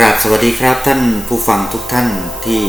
กราบสวัสดีครับท่านผู้ฟังทุกท่านที่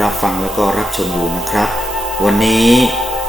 รับฟังแล้วก็รับชมอยู่นะครับ วันนี้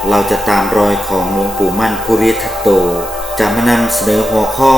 เราจะตามรอยของหลวงปู่มั่นภูริทัตโต จะมานำเสนอหัวข้อ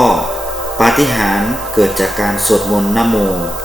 ปาฏิหาริย์เกิดจากการสวดมนต์นโม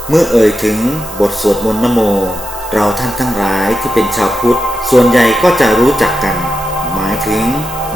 เมื่อเอ่ยถึงบทสวดมนต์นโม เราท่านทั้งหลายที่เป็นชาวพุทธ ส่วนใหญ่ก็จะรู้จักกัน หมายถึง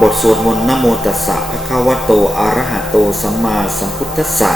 บทสวดมนต์นโมตัสสะภะคะวะโตอะระหะโตสัมมาสัมพุทธัสสะ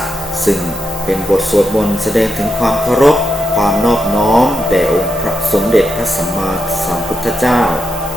ซึ่ง เป็นบทสวดมนต์แสดงถึงความเคารพ ความนอบน้อมแด่องค์พระสมเด็จพระสัมมาสัมพุทธเจ้า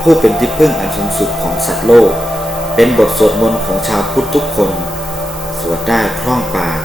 ผู้เป็นที่พึ่งอันสูงสุดของสัตว์โลก เป็นบทสวดมนต์ของชาวพุทธทุกคน สวดได้คล่องปาก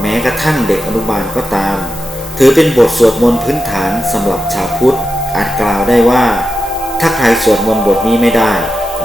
แม้กระทั่งเด็กอนุบาลก็ตาม ถือเป็นบทสวดมนต์พื้นฐานสำหรับชาวพุทธ อาจกล่าวได้ว่า ถ้าใครสวดมนต์บทนี้ไม่ได้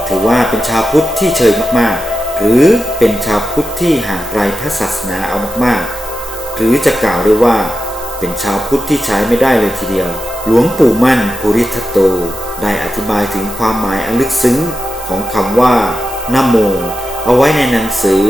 ถือว่าเป็นชาวพุทธที่เฉยมากๆ หรือเป็นชาวพุทธที่ห่างไกลพระศาสนาเอามากๆ หรือจะกล่าวได้ว่า เป็นชาวพุทธที่ใช้ไม่ได้เลยทีเดียว หลวงปู่มั่นภูริทัตโต ได้อธิบายถึงความหมายอันลึกซึ้งของคำว่านโม เอาไว้ในหนังสือ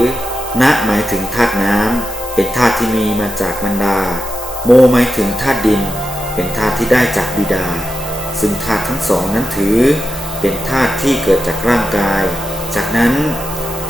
นะหมายถึงธาตุน้ำเป็นธาตุที่มีมาจากมันดา โมหมายถึงธาตุดิน เป็นธาตุที่ได้จากบิดา ซึ่งธาตุทั้งสองนั้นถือ เป็นธาตุที่เกิดจากร่างกาย จากนั้น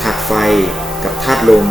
ธาตุไฟกับธาตุลม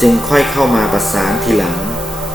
จึงค่อยเข้ามาประสานทีหลัง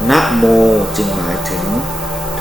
นะโมจึงหมายถึง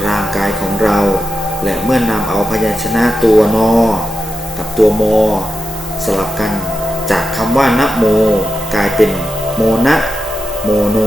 ร่างกายของเรา และเมื่อนำเอาพยัญชนะตัวนอ กับตัวโม สลับกัน จากคำว่านะโม กลายเป็นโมนะโมโน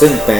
ซึ่งแปล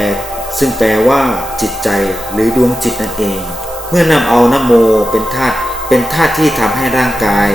ซึ่งแปลว่าจิตใจหรือดวงจิตนั่นเอง เมื่อนำเอานะโมเป็นธาตุเป็นธาตุที่ทำให้ร่างกาย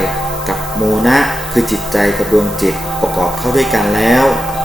กับโมนะคือจิตใจกับดวงจิตประกอบเข้าด้วยกันแล้ว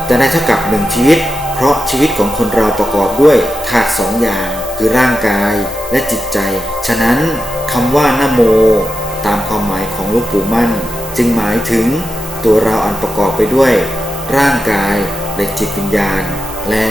จะได้เท่ากับหนึ่งชีวิต เพราะชีวิตของคนเราประกอบด้วยธาตุสองอย่าง คือร่างกายและจิตใจ ฉะนั้นคำว่านะโม ตามความหมายของลวงปู่มั่น จึงหมายถึงตัวเราอันประกอบไปด้วย ร่างกายและจิตวิญญาณ และ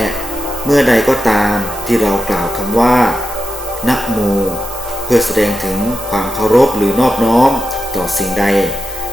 เมื่อใดก็ตามที่เรากล่าวคำว่านะโม เพื่อแสดงถึงความเคารพหรือนอบน้อมต่อสิ่งใด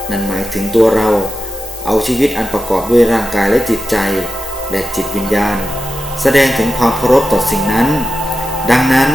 นั่นหมายถึงตัวเรา เอาชีวิตอันประกอบด้วยร่างกายและจิตใจ และจิตวิญญาณ แสดงถึงความเคารพต่อสิ่งนั้น ดังนั้น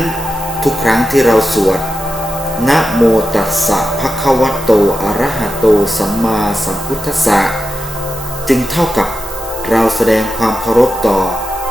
ทุกครั้งที่เราสวดนะโมตัสสะภะคะวะโตอะระหะโตสัมมาสัมพุทธัสสะจึงเท่ากับเราแสดงความเคารพต่อ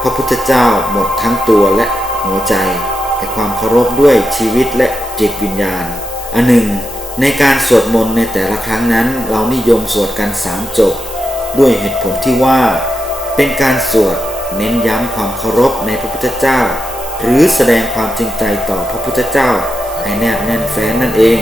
พระพุทธเจ้าหมดทั้งตัวและหัวใจให้ความเคารพด้วยชีวิตและจิตวิญญาณ อันหนึ่ง ในการสวดมนต์ในแต่ละครั้งนั้น เรานิยมสวดกันสามจบ ด้วยเหตุผลที่ว่า เป็นการสวดเน้นย้ำความเคารพในพระพุทธเจ้า หรือแสดงความจริงใจต่อพระพุทธเจ้าให้แนบแน่นแฟ้นนั่นเอง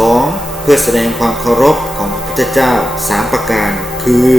2. เพื่อแสดงความเคารพของพระพุทธเจ้า 3 ประการ คือ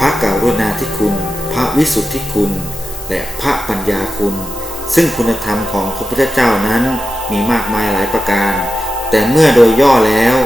พระกรุณาธิคุณ พระวิสุทธิคุณ และพระปัญญาคุณ ซึ่งคุณธรรมของพระพุทธเจ้านั้นมีมากมายหลายประการ แต่เมื่อโดยย่อแล้ว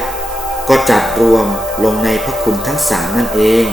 ก็จัดรวมลงในพระคุณทั้งสามนั่นเอง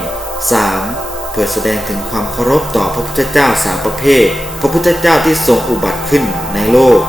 3. เพื่อแสดงถึงความเคารพต่อพระพุทธเจ้าสามประเภท พระพุทธเจ้าที่ทรงอุบัติขึ้นในโลก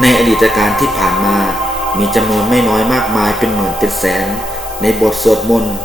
ในอดีตการที่ผ่านมา มีจำนวนไม่น้อยมากมายเป็นหมื่นเป็นแสน ในบทสวดมนต์